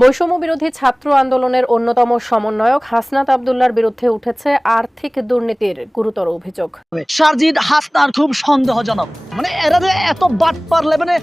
বৈষম্য বিরোধী ছাত্র আন্দোলনের অন্যতম সমন্বয়ক হাসনাত আবদুল্লার বিরুদ্ধে উঠেছে আর্থিক দুর্নীতির গুরুতর অভিযোগ। সারজিৎ হাসনার খুব সন্দেহজনক। মানে এরা যে এত বাটপার লেভেলে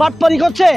বাটপারি করছে?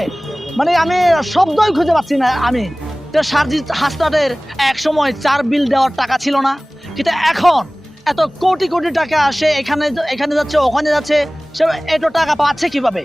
মানে আমি শব্দই খুঁজে পাচ্ছি না আমি। তো সারজিৎ হাসনাদের এক সময় চার বিল দেওয়ার টাকা ছিল না। কিন্তু এখন এত কোটি কোটি টাকা আসে এখানে এখানে যাচ্ছে, ওখানে যাচ্ছে, সে এত টাকা পাচ্ছে কীভাবে?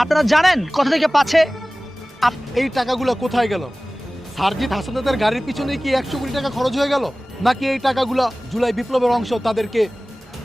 আপনারা জানেন কোথা থেকে পাচ্ছে? এই টাকাগুলো কোথায় গেল? সারজিৎ হাসানাদের গাড়ির পিছনে কি একশো কোটি টাকা খরচ হয়ে গেল? নাকি এই টাকাগুলো জুলাই বিপ্লবের অংশ তাদেরকে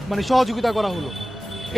মানে সহযোগিতা করা হলো?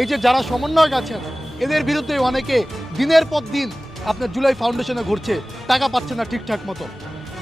এই যে যারা সমন্বয়ক আছেন, এদের বিরুদ্ধে অনেকে দিনের পর দিন আপনার জুলাই ফাউন্ডেশনে ঘুরছে, টাকা পাচ্ছে না ঠিকঠাক মতো।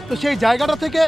তো সেই জায়গাটা থেকে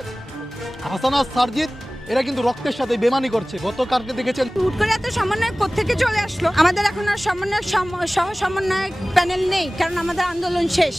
হাসানা সারজিৎ এরা কিন্তু রক্তের সাথে বেমানি করছে। গতকালকে দেখেছেন হুট করে এত সমন্বয় কোথেকে চলে আসলো? আমাদের এখন আর সমন্বয় সম- সহ সমন্বয়ক প্যানেল নেই, কারণ আমাদের আন্দোলন শেষ।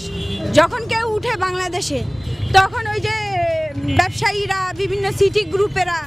যখন কেউ উঠে বাংলাদেশে, তখন ওই যে ব্যবসায়ীরা, বিভিন্ন সিটি গ্রুপেরা,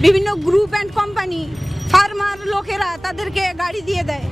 বিভিন্ন গ্রুপ অ্যান্ড কোম্পানি, ফার্মার লোকেরা তাদেরকে গাড়ি দিয়ে দেয়।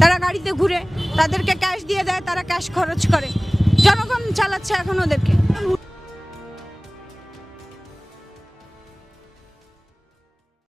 তারা গাড়িতে ঘুরে, তাদেরকে ক্যাশ দিয়ে দেয়, তারা ক্যাশ খরচ করে। জনগণ চালাচ্ছে এখন ওদেরকে।